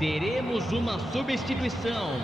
Teremos uma substituição.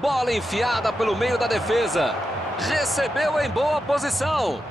Bola enfiada pelo meio da defesa. Recebeu em boa posição.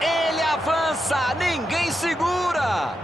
Ele avança, ninguém segura.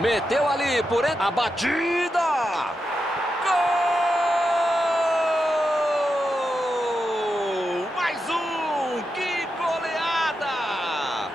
Meteu ali por a batida. Gol! Mais um! Que goleada!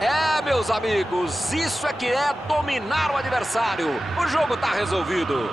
É, meus amigos, isso é que é dominar o adversário. O jogo está resolvido.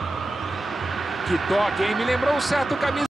Que toque, hein? Me lembrou um certo camisa.